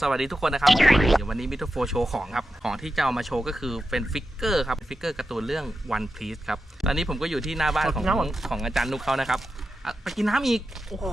สวัสดีทุกคนนะครับเดี๋ยววันนี้มิทโฟโชว์ของครับ ของที่จะเอามาโชว์ก็คือเป็นฟิกเกอร์ครับ ฟิกเกอร์การ์ตูนเรื่อง One Piece ครับ ตอนนี้ผมก็อยู่ที่หน้าบ้านของขอกินน้ำก่อนของอาจารย์นุกเขานะครับอะไปกินน้ำอีก โอ้โห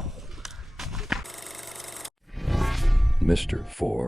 Mr. Four.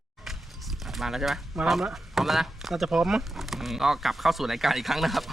มาแล้วใช่ไหมมาแล้วมาแล้วพร้อมแล้วนะน่าจะพร้อมมั้งอืมก็กลับเข้าสู่รายการอีกครั้งนะครับ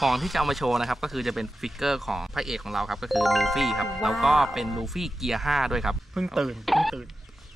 ของที่จะเอามาโชว์นะครับ ก็คือจะเป็นฟิกเกอร์ของพระเอกของเราครับ ก็คือลูฟี่ครับ แล้วก็เป็นลูฟี่เกียร์5ด้วยครับ เพิ่งตื่น เพิ่งตื่น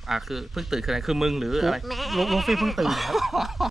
อ่าคือเพิ่งตื่นคืออะไรคือมึงหรืออะไรลูลูฟี่เพิ่งตื่นครับ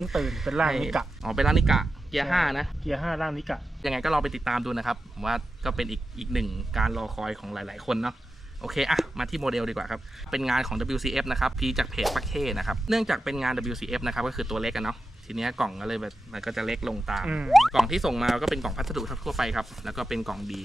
เพิ่งตื่นเป็นร่างนิกะอ๋อเป็นร้านนิกะเกียร์5นะเกียร์ห้าร่างนิกะยังไงก็ลองไปติดตามดูนะครับผมว่าก็เป็นอีกอีกหนึ่งการรอคอยของหลาย ๆ คนเนาะโอเคอะมาที่โมเดลดีกว่าครับ เป็นงานของ WCF นะครับพีจากเพจปักเคนะครับ เนื่องจากเป็นงาน WCF นะครับ ก็คือตัวเล็กอะเนาะ ทีเนี้ยกล่องก็เลยแบบมันก็จะเล็กลงตามอืมกล่องที่ส่งมาก็เป็นกล่องพัสดุทั่วไปครับ แล้วก็เป็นกล่องดี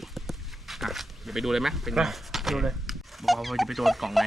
อะ เดี๋ยวไปดูเลยไหมเป็นไปไงดูเลยบอกว่าจะไปโดนกล่องไหน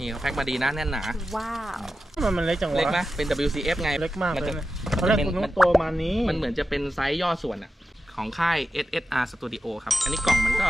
นี่เขาแพ็คมาดีนะแน่นหนา ว้าวมันมันเล็กจังวะเล็กไหมเป็น WCF ไงเล็กมากมันเลยจะนะตอนแรกคุณต้องตัวประมาณนี้มันเหมือนจะเป็นไซส์ย่อส่วนอะของค่าย SSR Studio ครับ อันนี้กล่องมันก็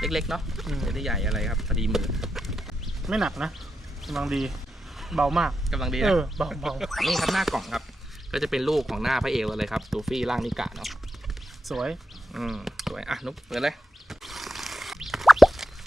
เล็กๆเนาะอืมไม่ได้ใหญ่อะไรครับพอดีมือไม่หนักนะกำลังดี เบามาก กำลังดีเอนะ อ เบาเบานี่ครับหน้ากล่องครับ ก็จะเป็นรูปของหน้าพระเอกเราเลยครับ ตูฟี่ร่างนิกะเนาะสวย อืมสวย อะนุ๊กเปิดเลย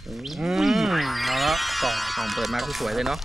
อืมมาแล้วกล่องกล่องเปิดมาคือสวยเลยเนาะ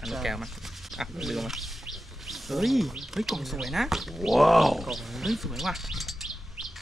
อันนี้ใช่แก้วมาอะลืมมาเฮ้ยเฮ้ยกล่องสวยนะ Wow. กล่องเฮ้ยสวยว่ะ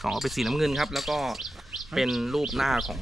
กล่องเป็นสีน้ำเงินครับ แล้วก็เป็นรูปหน้าของ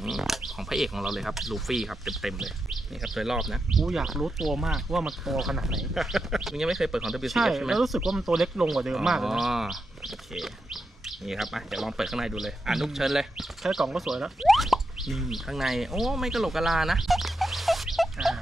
ของพระเอกของเราเลยครับลูฟี่ครับเต็มๆเลยนี่ครับโดยรอบนะกูอยากรู้ตัวมากว่ามันโตขนาดไหนมึงยังไม่เคยเปิดของใช่ WCF ใช่ไหมแล้วรู้สึกว่ามันตัวเล็กลงกว่าเดิมมากเลยอ๋นะอโอเคนี่ครับอะเดี๋ยวลองเปิดข้างในดูเลยอ่านุกเชิญเลยแค่กล่องก็สวยแล้ว นี่ข้างในโอ้ไม่กระโหลกกะลานะอ่า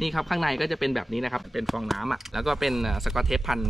นี่ครับข้างในก็จะเป็นแบบนี้นะครับ เป็นฟองน้ำอะแล้วก็เป็นสกอตเทปพัน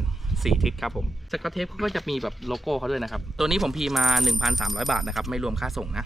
สี่ทิศครับผมสกอตเทปเขาก็จะมีแบบโลโก้เขาด้วยนะครับ ตัวนี้ผมพีมา 1,300 บาทนะครับ ไม่รวมค่าส่งนะ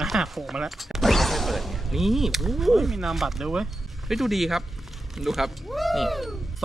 อ่าโผล่มาแล้วไม่ค่อยเปิดไงนี่โอ้เฮ้ยมีนามบัตรด้วยเว้ยเฮ้ยดูดีครับ ดูครับนี่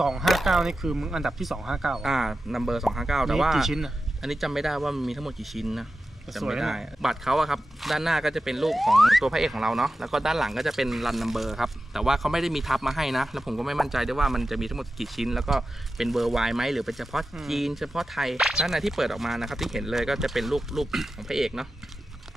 สองห้าเก้านี่คือมึงอันดับที่สองห้าเก้าอ่านัมเบอร์259แต่มีว่ากี่ชิ้นอะอันนี้จำไม่ได้ว่ามันมีทั้งหมดกี่ชิ้นนะส จำวยไม่นะได้ บัตรเขาอะครับด้านหน้าก็จะเป็นรูปของตัวพระเอกของเราเนาะแล้วก็ด้านหลังก็จะเป็นรันนัมเบอร์ครับแต่ว่าเขาไม่ได้มีทับมาให้นะ แล้วผมก็ไม่มั่นใจด้วยว่ามันจะมีทั้งหมดกี่ชิ้น แล้วก็เป็นเบอร์วายไหมหรือเป็นเฉพาะจีนเฉพาะไทยด้านในที่เปิดออกมานะครับที่เห็นเลยก็จะเป็นรูปรูปของพระเอกเนาะ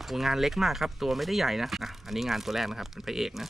โอ้งานเล็กมากครับตัวไม่ได้ใหญ่นะอะอันนี้งานตัวแรกนะครับเป็นพระเอกนะ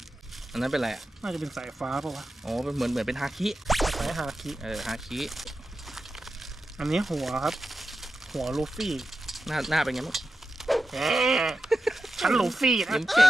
อันนั้นเป็นอะไรอะน่าจะเป็นสายฟ้าป่าวะอ๋อเป็นเหมือนเหมือนเป็นฮาคิสายฮาคิ เออฮาคิอันนี้หัวครับ หัวลูฟี่หน้าหน้าเป็นไงบ้าง ฉันลูฟี่นะยิ้มเก่ง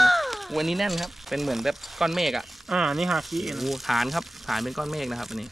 วันนี้แน่นครับ เป็นเหมือนแบบก้อนเมฆอะอ่า นี่ฮาคิเองโอ้ฐานครับ ฐานเป็นก้อนเมฆนะครับอันนี้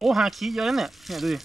โอ้ฮาคิเยอะนะเนี่ย เนี่ยดูดิ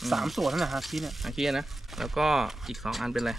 อืสามส่วนนั่นแหละฮาคิเนี่ย ฮาคินะ แล้วก็อีกสองอันเป็นอะไร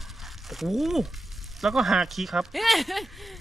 โอ้โห แล้วก็ฮาคิครับ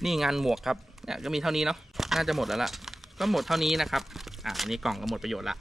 นี่งานหมวกครับ เนี่ยก็มีเท่านี้เนาะ น่าจะหมดแล้วล่ะ ก็หมดเท่านี้นะครับ อ่านี่กล่องก็หมดประโยชน์ละ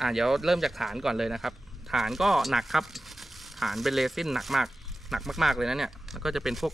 อ่าเดี๋ยวเริ่มจากฐานก่อนเลยนะครับ ฐานก็หนักครับ ฐานเป็นเรซินหนักมาก หนักมากๆเลยนะเนี่ย แล้วก็จะเป็นพวก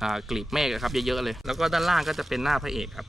อ่ากลีบเมฆอะครับเยอะๆเลย แล้วก็ด้านล่างก็จะเป็นหน้าพระเอกครับ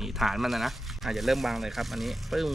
นี่ฐานมันนะนะอ่าเดี๋ยวเริ่มวางเลยครับ อันนี้ปึ้ง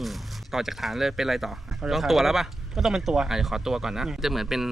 ต่อจากฐานเลยเป็นอะไรต่ออะเอาจากต้องฐานตัวแล้วปะก็ต้องเป็นตัวอะเดี๋ยวขอตัวก่อนนะอืมจะเหมือนเป็น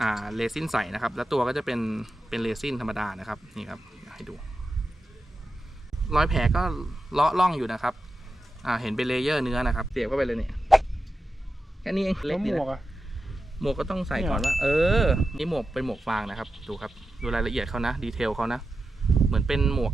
อ่าเรซินใสนะครับ แล้วตัวก็จะเป็นเป็นเรซินธรรมดานะครับนี่ครับให้ดูรอยแผลก็เลาะร่องอยู่นะครับ อ่า เห็นเป็นเลเยอร์เนื้อนะครับ เสียบเข้าไปเลยเนี่ย แค่นี้เองเล็แล้กวหนี่มวกนะอะ หมวกก็ต้องใส่ก่อนว่า เออ นี่หมวกเป็นหมวกฟางนะครับ ดูครับ ดูรายละเอียดเขานะ ดีเทลเขานะ เหมือนเป็นหมวก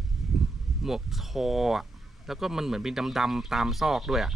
หมวกทออะแล้วก็มันเหมือนเป็นดำๆตามซอกด้วยอะ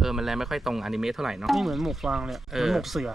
เออ มันแลไม่ค่อยตรงอนิเมะเท่าไหร่เนาะ นี่เหมือนหมวกฟางเลยอะเอเหอมือนหมวกเสือ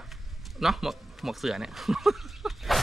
เนาะหมวกหมวกเสือเนี่ย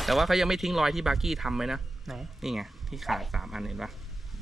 แต่ว่าเขายังไม่ทิ้งรอยที่บาร์กี้ทำไว้นะไหนนี่ไง ที่ขาดสามอันเห็นปะ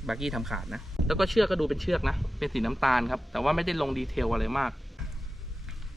บาร์กี้ทำขาดนะ แล้วก็เชือกก็ดูเป็นเชือกนะ เป็นสีน้ำตาลครับ แต่ว่าไม่ได้ลงดีเทลอะไรมาก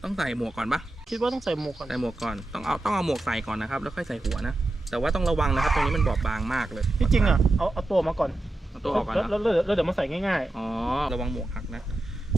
ต้องใส่หมวกก่อนปะคิดว่าต้องใส่หมวกก่อน ใส่หมวกก่อนต้องเอาต้องเอาหมวกใส่ก่อนนะครับ แล้วค่อยใส่หัวนะแต่ว่าต้องระวังนะครับ ตรงนี้มันบอบบางมากเลยที่จริงอะเอาเอาตัวมาก่อนเอาตัวออกก่อนแล้วนะแล้วแล้วแล้วเดี๋ยวมาใส่ง่ายอ๋อระวังหมวกหักนะ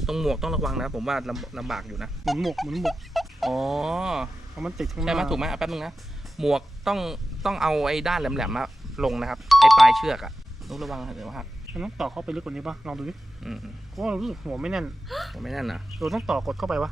ตรงหมวกต้องระวังนะผมว่าลำลำบากอยู่นะๆหมุนหมวกหมุนหมวกอ๋อเพราะมันติดข้างหใช่น้าไหมถูกไหมอะแป๊บนึงนะหมวกต้องต้องเอาไอ้ด้านแหลมๆมาลงนะครับไอ้ปลายเชือกอะต้องระวังเดี๋ยวหักมันต้องต่อเข้าไปลึกกว่านี้ปะลองดูดิอืมเพราะว่ารู้สึกหัวไม่แน่นผมไม่แน่นนะเราต้องต่อกดเข้าไปวะ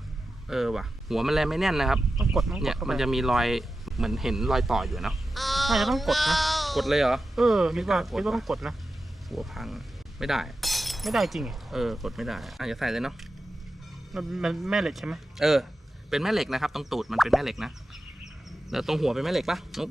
เออว่ะ หัวมันแรงไม่แน่นนะครับ ต้องกดต้องกเนี่ดยเข้าไปมันจะมีรอยเหมือนเห็นรอยต่ออยู่เนาะน่าจะต้องกดนะ กดเลยเหรอ เออคิดว่าไม่กล้ากด คิดว่าต้องกดนะ หัวพังไม่ได้ ไม่ได้จริงเหรอเออกดไม่ได้อาจจะใส่เลยเนาะมันมันแม่เหล็กใช่ไหมเออ เป็นแม่เหล็กนะครับตรงตูดมันเป็นแม่เหล็กนะแล้วตรงหัวเป็นแม่เหล็กปะนุ๊ก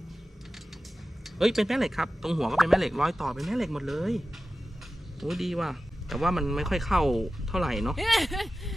เฮ้ยเป็นแม่เหล็กครับตรงหัวก็เป็นแม่เหล็กรอยต่อเป็นแม่เหล็กหมดเลยโอ้ยดีว่ะแต่ว่ามันไม่ค่อยเข้าเท่าไหร่เนาะอะโอ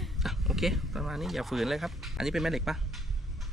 เค ประมาณนี้อย่าฝืนเลยครับ อันนี้เป็นแม่เหล็กปะ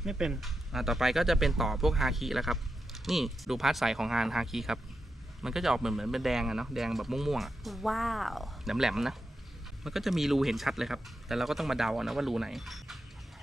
ไม่เป็น อ่าต่อไปก็จะเป็นต่อพวกฮาคิแล้วครับ นี่ดูพาร์ทใสของงานฮาคิครับ มันก็จะออกเหมือนเหมือนเป็นแดงอะเนาะแดงแบบม่วงๆอะว้าว แหลมๆนะ มันก็จะมีรูเห็นชัดเลยครับ แต่เราก็ต้องมาเดาเอานะว่ารูไหน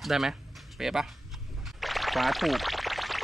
ได้ไหมเป๊ะปะขวาถูก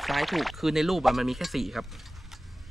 ซ้ายถูกคือในรูปอะมันมีแค่สี่ครับ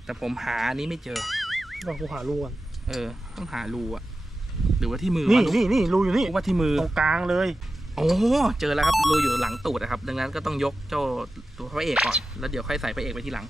แต่ผมหาอันนี้ไม่เจอลองกูหารูก่อนเออ ต้องหารูอะ หรือว่าที่มือนี่วะนี่นี่รูอยู่นี่รู้ว่าที่มือ ตรงกลางเลย โอ้เจอแล้วครับรูอยู่หลังตูดนะครับ ดังนั้นก็ต้องยกเจ้าตัวพระเอกก่อน แล้วเดี๋ยวค่อยใส่พระเอกไปทีหลัง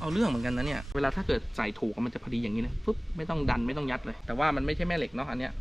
เอาเรื่องเหมือนกันนะเนี่ย เวลาถ้าเกิดใส่ถูกอะมันจะพอดีอย่างนี้นะปุ๊บไม่ต้องดันไม่ต้องยัดเลย แต่ว่ามันไม่ใช่แม่เหล็กเนาะอันเนี้ย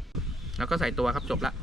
แล้วก็ใส่ตัวครับจบละ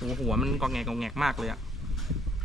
หัวหัวมันกองแงกกองแงกมากเลยอะ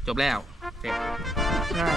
จบแล้วเสร็จ ง่าย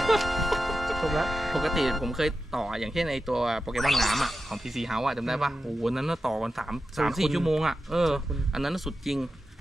จบแล้ว ปกติผมเคยต่ออย่างเช่นในตัวโปเกมอนน้ำอะของ PC House อะจำได้ปะอืมโอ้โหอันนั้นน่ะต่อกันสามสามคุสี่ณชั่วโมงอะเออ คุณอันนั้นนะสุดจริง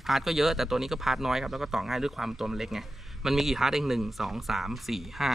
พาร์ทก็เยอะแต่ตัวนี้ก็พาร์ทน้อยครับ แล้วก็ต่อง่ายด้วยความตัวมันเล็กไง มันมีกี่พาร์ทเองหนึ่งสองสามสี่ห้า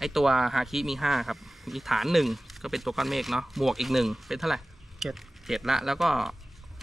ไอตัวฮาคิมีห้าครับ มีฐานหนึ่งก็เป็นตัวก้อนเมฆเนาะหมวกอีกหนึ่งเป็นเท่าไหร่เจ็ด เจ็ดละ แล้วก็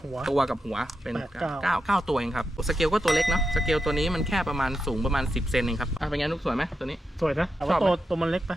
หัว ตัวกับหัวเป็นแปดเก้า เก้าเก้าตัวเองครับสเกลก็ตัวเล็กเนาะสเกลตัวนี้มันแค่ประมาณสูงประมาณ 10เซนเองครับอะเป็นไงนุกสวยไหมตัวนี้ สวยนะแต่ชว่าอบไหม ตัวตัวมันเล็กไป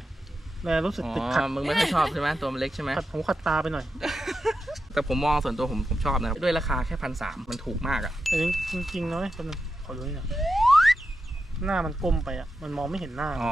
เลยรู้สึกอ๋ติดขัดอมึงไม่ค่อยชอบใช่ไหมตัวมันเล็กใช่ไหม ขัดหูขัดตาไปหน่อยแต่ผมมองส่วนตัวผมผมชอบนะครับ ด้วยราคาแค่พันสามมันถูกมากอะแต่จริงๆนะเว้ยแป๊บนึงขอดูนี่หน่อย หน้ามันก้มไปอะมันมองไม่เห็นหน้า อ๋อ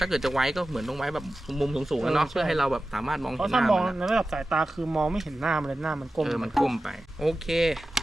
ถ้าเกิดจะไว้ก็เหมือนต้องไว้แบบมุมสูงๆอะเนาะเออใช่เพื่อให้เราแบบสามารถมองเพเห็ราะนหถ้าน้ามองมันอะในระดับสายตาคือมองไม่เห็นหน้ามันเลยหน้ามันก้มเออมันก้มไป โอเค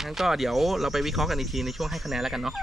งั้นก็เดี๋ยวเราไปวิเคราะห์กันอีกทีในช่วงให้คะแนนแล้วกันเนาะ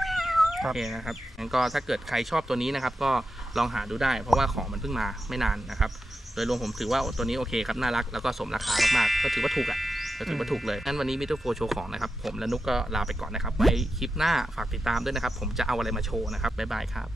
ครัโอบเคนะครับงั้นก็ถ้าเกิดใครชอบตัวนี้นะครับ ก็ลองหาดูได้ เพราะว่าของมันเพิ่งมาไม่นานนะครับ โดยรวมผมถือว่าตัวนี้โอเคครับน่ารักแล้วก็สมราคามากๆก็ถือว่าถูกอะ ก็ถือว่าถูกเลยงั้นวันนี้มิเตอร์โฟโชว์ของนะครับ ผมและนุกก็ลาไปก่อนนะครับ ไว้คลิปหน้าฝากติดตามด้วยนะครับ ผมจะเอาอะไรมาโชว์นะครับบ๊ายบายครับ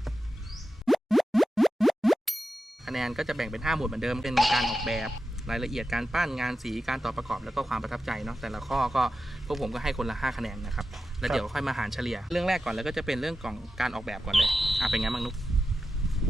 คะแนนก็จะแบ่งเป็น 5 หมวดเหมือนเดิม เป็นการออกแบบ รายละเอียดการปั้นงานสีการต่อประกอบแล้วก็ความประทับใจเนาะแต่ละข้อก็พวกผมก็ให้คนละ 5 คะแนนนะครับ แล้วเดี๋ยวค่อยมาหารเฉลี่ย เรื่องแรกก่อนแล้วก็จะเป็นเรื่องของการออกแบบก่อนเลยอะเป็นไงบ้างนุก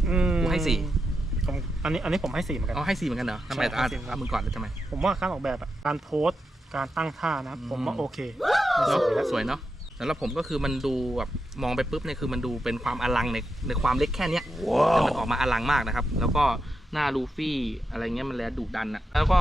อืมกูให้สี่ผมอันนี้อันนี้ผมให้สี่เหมือนกันอ๋อให้สี่เหมือนกันเหรอทำไมใช่อะให้สี่เอามึงก่อนเลยทำไม ผมว่าการออกแบบอะการโพสต์ การตั้งท่านะอืมผมว่าโอเคมันสวยแล้วสวยเนาะสำหรับผมก็คือมันดูแบบมองไปปุ๊บเนี่ยคือมันดูเป็นความอลังในในความเล็กแค่เนี้ยแต่มันออกมาอลังมากนะครับ แล้วก็หน้าลูฟี่อะไรเงี้ยมันแลดุดันอะแล้วก็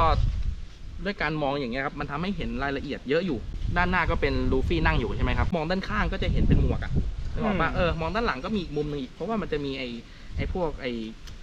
ด้วยการมองอย่างเงี้ยครับมันทำให้เห็นรายละเอียดเยอะอยู่ ด้านหน้าก็เป็นลูฟี่นั่งอยู่ใช่ไหมครับมองด้านข้างก็จะเห็นเป็นหมวกอะนึกออกปะอืมเออมองด้านหลังก็มีอีกมุมหนึงอีกเพราะว่ามันจะมีไอ้ไอ้พวกไอ้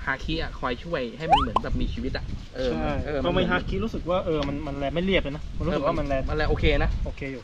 ฮาคิอะคอยช่วยให้มันเหมือนแบบมีชีวิตอะเออใช่เออก็ไม่นฮาคิรู้สึกว่าเออมันมันแลไม่เรียบเลยนะมันรู้สึกว่ามันแลมันแลโอเคนะ โอเคอยู่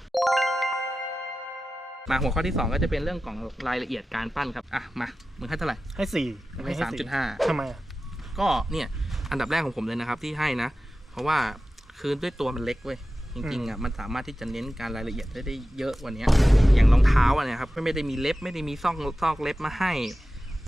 มาหัวข้อที่ 2 ก็จะเป็นเรื่องของรายละเอียดการปั้นครับ อะ มา มึงให้เท่าไหร่ ให้สี่มึงให้สามจุดห้าทำไมอะก็เนี่ยอันดับแรกของผมเลยนะครับที่ให้นะ เพราะว่าคือด้วยตัวมันเล็กเว้ยจริงๆอะมันสามารถที่จะเน้นการรายละเอียดได้ได้เยอะกว่านี้อย่างรองเท้าอะเนี่ยครับไม่ได้มีเล็บไม่ได้มีซอกซอกเล็บมาให้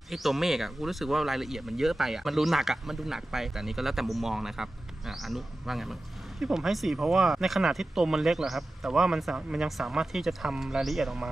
ไอ้ตัวเมฆอะกูรู้สึกว่ารายละเอียดมันเยอะไปอะมันดูหนักอะมันดูหนักไปแต่อันนี้ก็แล้วแต่มุมมองนะครับอะอนุว่าไงบ้างที่ผมให้สี่เพราะว่าในขนาดที่ตัวมันเล็กแหละครับ แต่ว่ามันสามันยังสามารถที่จะทำรายละเอียดออกมา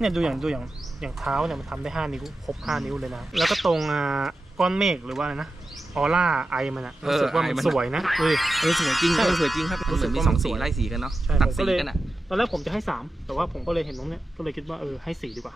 เนี่ยดูอย่างดูอย่างอย่างเท้าเนี่ยมันทำได้ห้านิ้วครบห้านิ้วเลยนะ แล้วก็ตรงอ่าก้อนเมฆหรือว่าอะไรนะออร่าไอมันอะรู้สึกว่ามันสวยนะเออเออสวยจริงใช่เออสวยจริงครับมันเหมือนมีรู้สึกว่าสองมันสีสวยไล่สีกันเนาะใช่ตัดผมก็สีเลยกันอะตอนแรกผมจะให้สามแต่ว่าผมก็เลยเห็นตรงเนี้ยก็เลยคิดว่าเออให้สี่ดีกว่า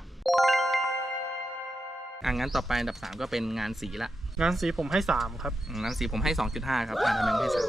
อะงั้นต่อไปอันดับสามก็เป็นงานสีละงานสีผมให้สามครับ อืมงานสีผมให้สองจุดห้าครับอะทำไมไม่ให้สาม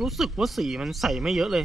รู้สึกว่าสีมันใส่ไม่เยอะเลย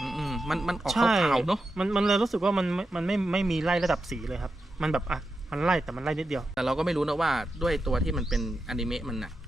อืมอืมมันมันออกใช่ขาวๆเนาะมันมันเลยรู้สึกว่ามันไม่มันไม่ไม่มีไล่ระดับสีเลยครับ มันแบบอะมันไล่แต่มันไล่นิดเดียว แต่เราก็ไม่รู้นะว่าด้วยตัวที่มันเป็นอนิเมะมันอะมัน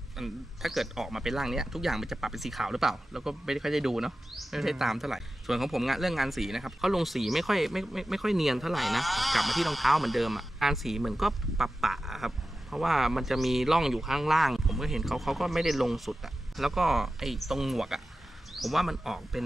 ถ้าเกิดออกมาเป็นร่างเนี้ยทุกอย่างมันจะปรับเป็นสีขาวหรือเปล่าเราก็ไม่ได้ค่อยได้ดูเนาะไม่ได้ตามเท่าไหร่ ส่วนของผมงานเรื่องงานสีนะครับเขาลงสีไม่ค่อยไม่ไม่ไม่ค่อยเนียนเท่าไหร่นะกลับมาที่รองเท้าเหมือนเดิมอะงานสีเหมือนก็ปะปะครับเพราะว่ามันจะมีร่องอยู่ข้างล่าง ผมก็เห็นเขาเขาก็ไม่ได้ลงสุดอะแล้วก็ไอ้ตรงหมวกอะผมว่ามันออกเป็น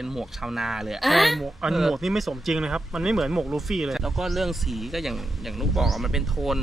เป็นหมวกชาวนาเลยอะ ใช่หมวกอันเออ หมวกนี่ไม่สมจริงเลยครับ มันไม่เหมือนหมวกลูฟี่เลย แล้วก็เรื่องสีก็อย่างอย่างนุกบอกอะมันเป็นโทน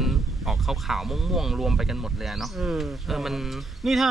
ออกขาวๆม่วงๆรวมไปกันหมดเลยอะเนาะเออเออมันนี่ถ้า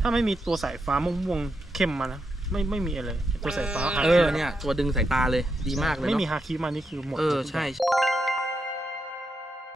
ถ้าไม่มีตัวสายฟ้าม่วงๆเข้มมานะไม่ไม่มีอะไรตัวสายฟ้าเออเนี่ย ตัวดึงสายตาเลยดีมากเลยไม่เนาะมีฮาคิมานี่คือหมดเออใช่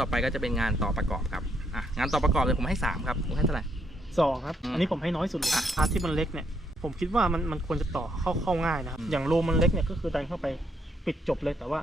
ต่อไปก็จะเป็นงานต่อประกอบครับอะงานต่อประกอบเลยผมให้สามครับผมให้เท่าไหร่ สองครับ อืม อันนี้ผมให้น้อยสุดเลยอะพาร์ทที่มันเล็กเนี่ย ผมคิดว่ามันมันควรจะต่อเข้าเข้าง่ายนะครับอืมอย่างรูมันเล็กเนี่ยก็คือดันเข้าไปปิดจบเลยแต่ว่า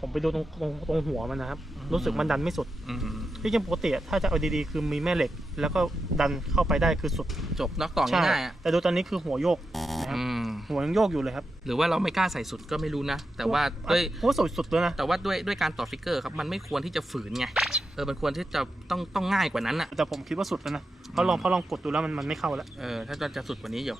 ผมไปดูตรงตรงตรงหัวมันนะครับ รู้สึกมันดันไม่สุดอืมที่จริงปกติอะถ้าจะเอาดีๆคือมีแม่เหล็ก แล้วก็ดันเข้าไปได้คือสุดจบน็อกต่อใช่ง่ายๆอะแต่ดูตอนนี้คือหัวโยกนะครับอืมหัวยังโยกอยู่เลยครับ หรือว่าเราไม่กล้าใส่สุดก็ไม่รู้นะ แต่ว่าด้วยโอ้สุดสุดเลยนะแต่ว่าด้วยด้วยการต่อฟิกเกอร์ครับมันไม่ควรที่จะฝืนไงเออมันควรที่จะต้องต้องง่ายกว่านั้นอะแต่ผมคิดว่าสุดแล้วนะ เพราะลองเพราะลองกดดูแล้วมันมันไม่เข้าแล้ว เออถ้าจะจะสุดกว่านี้เดี๋ยว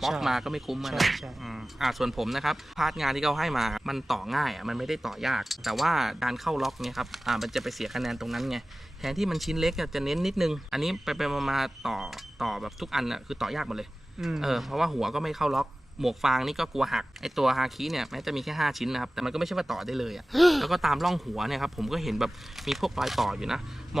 บล็อกใช่มาก็ไม่คุ้มอะใช่นะใช่อืมอ่าส่วนผมนะครับ พาร์ทงานที่เขาให้มา มันต่อง่ายอะมันไม่ได้ต่อยาก แต่ว่าการเข้าล็อกเนี่ยครับอ่ามันจะไปเสียคะแนนตรงนั้นไงแทนที่มันชิ้นเล็กอะจะเน้นนิดนึง อันนี้ไปไปมามาต่อต่อแบบทุกอันอะคือต่อยากหมดเลยมเออเพราะว่าหัวก็ไม่เข้าล็อกหมวกฟางนี่ก็กลัวหักไอตัวฮาคิเนี่ยแม้จะมีแค่ 5 ชิ้นนะครับแต่มันก็ไม่ใช่ว่าต่อได้เลยอะแล้วก็ตามร่องหัวเนี่ยครับผมก็เห็นแบบมีพวกรอยต่ออยู่นะ ม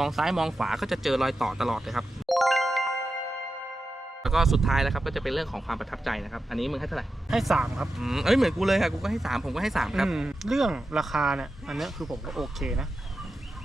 องซ้ายมองขวาก็จะเจอรอยต่อตลอดเลยครับ แล้วก็สุดท้ายแล้วครับก็จะเป็นเรื่องของความประทับใจนะครับ อันนี้มึงให้เท่าไหร่ให้สามครับ อืมเอ้ยเหมือนกูเลยค่ะกูก็ให้สามผมก็ให้สามครับ อืมเรื่องราคาเนี่ยอันเนี้ยคือผมก็โอเคนะ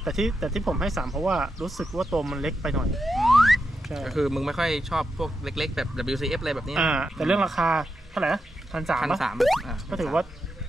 แต่ที่แต่ที่ผมให้สามเพราะว่ารู้สึกว่าตัวมันเล็กไปหน่อยอืมใช่ก็คือมึงไม่ค่อยชอบพวกเล็กๆ แบบ WCF อะไรแบบนี้อ่าแต่เรื่องราคาเท่าไหร่นะพันสามพันป่ะสามอะก็ถือว่า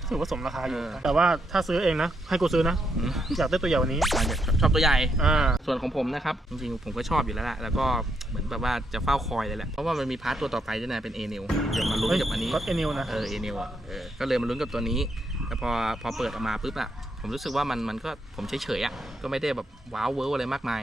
ถือว่าสมราคาอยู่ เออ แต่ว่าถ้าซื้อเองนะ ให้กูซื้อนะ อืมอยากได้ตัวใหญ่กว่านี้ อะเดี๋ยวชอบตัวใหญ่ อ่า ส่วนของผมนะครับ จริงๆ ผมก็ชอบอยู่แล้วแหละแล้วก็เหมือนแบบว่าจะเฝ้าคอยเลยแหละ เพราะว่ามันมีพาร์ทตัวต่อไปด้วยนะเป็นเอเนลเดี๋ยวมาลุ้นเฮ้ยกับอันนี้ ก็เอนิวนะ เออเอเนลอะเออก็เลยมาลุ้นกับตัวนี้ แต่พอพอเปิดออกมาปุ๊บอะผมรู้สึกว่ามันมันก็ผมเฉยๆอะก็ไม่ได้แบบว้าวเวิร์อะไรมากมาย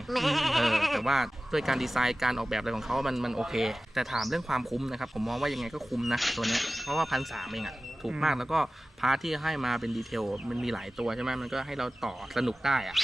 เออแต่ว่าด้วยการดีไซน์การออกแบบอะไรของเขามันมันโอเค แต่ถามเรื่องความคุ้มนะครับ ผมมองว่ายังไงก็คุ้มนะตัวเนี้ยเพราะว่าพันสามเองอะถูกมากแล้วก็พาร์ทที่ให้มาเป็นดีเทลมันมีหลายตัวใช่ไหมมันก็ให้เราต่อสนุกได้อะ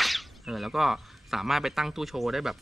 เออแล้วก็สามารถไปตั้งตู้โชว์ได้แบบ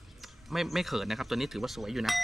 ไม่ไม่เขินนะครับ ตัวนี้ถือว่าสวยอยู่นะ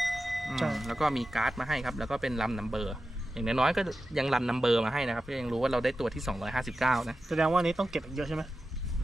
อืมใช่แล้วก็มีการ์ดมาให้ครับ แล้วก็เป็นลัมนัมเบอร์ อย่างน้อยๆก็ยังรันนัมเบอร์มาให้นะครับก็ยังรู้ว่าเราได้ตัวที่ 259 นะ แสดงว่าอันนี้ต้องเก็บอีกเยอะใช่ไหม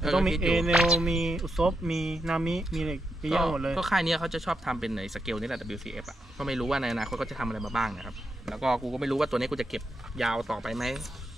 เออต้องมีคิดเออยู่เนลมีอุซบมีนามิมีอะไรเยอะแยะหมดเลยก็ค่ายเนี้ยเขาจะชอบทำเป็นในสเกลนี่แหละ WCF อะก็ไม่รู้ว่าในอนาคตก็จะทำอะไรมาบ้างนะครับ แล้วก็กูก็ไม่รู้ว่าตัวนี้กูจะเก็บยาวต่อไปไหม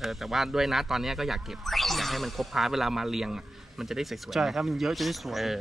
เออแต่ว่าด้วยนะตอนเนี้ยก็อยากเก็บอยากให้มันครบพาร์ทเวลามาเรียงอะมันจะได้สวยๆใช่นะถ้ามันเยอะจะได้สวยเออ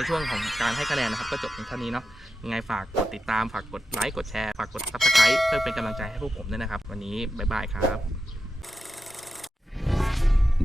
ในช่วงของการให้คะแนนนะครับ ก็จบเพียงเท่านี้เนาะยังไงฝากกดติดตามฝากกดไลค์กดแชร์ฝากกด subscribe เพื่อเป็นกำลังใจให้พวกผมด้วยนะครับ วันนี้บ๊ายบายครับ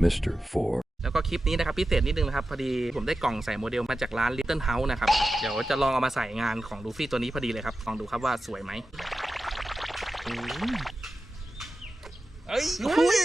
Mr. Four. แล้วก็คลิปนี้นะครับพิเศษนิดนึงนะครับ พอดีผมได้กล่องใส่โมเดลมาจากร้าน Little House นะครับ เดี๋ยวจะลองเอามาใส่งานของลูฟี่ตัวนี้พอดีเลยครับ ลองดูครับว่าสวยไหมโอ้ยเอ้ยอุ้ย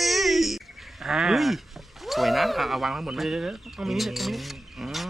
อ่าอุ้ยสวยนะ เอาเอาวางข้างบนไหมเดี๋ยวๆๆต้องมีนี่ต้องมีนี่อืม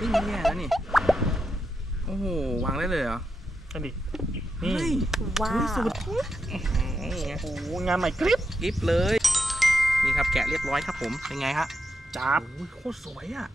นี่มันแย่แล้วนี่ โอ้โห วางได้เลยเหรอกันดินี่เฮ้ยว้าอุ๊ยวสุดอืมโอ้โหงานใหม่กริปกิฟเลย นี่ครับแกะเรียบร้อยครับผม เป็นไงฮะจับโอ้ยโคตรสวยอะ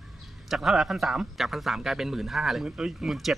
จากเท่าไหร่พันสามจากพันสามกลายเป็นหมื่นห้าเลยหมื่นเอ้ยหมื่นเจ็ด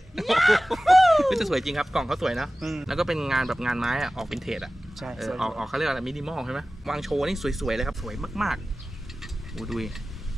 ก็จะสวยจริงครับ กล่องเขาสวยนะอืมแล้วก็เป็นงานแบบงานไม้อะออกเป็นเทจอะใช่เอสอวยออกออกเขาเรียกอะไรมินิมอลใช่ไหมวางโชว์นี่สวยๆเลยครับ สวยมากๆโอ้ดูดิ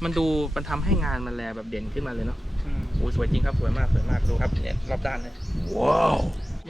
มันดูมันทำให้งานมันแลแบบเด่นขึ้นมาเลยเนาะอืมโอ้สวยจริงครับสวยมากสวยมากดูครับเนี่ยรอบด้านเลย Wow.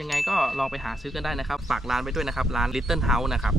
ยังไงก็ลองไปหาซื้อกันได้นะครับ ฝากร้านไปด้วยนะครับ ร้าน Little House นะครับ